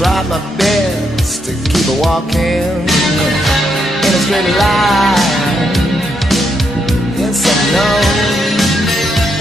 Try my best to keep a walking in a straight line. Yes, I know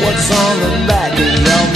what's on the back of your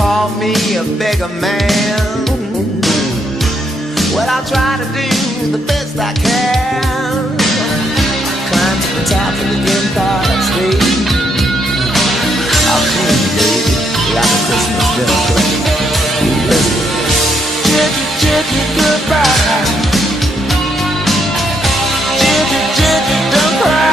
call me a beggar man. What I try to do the best I can.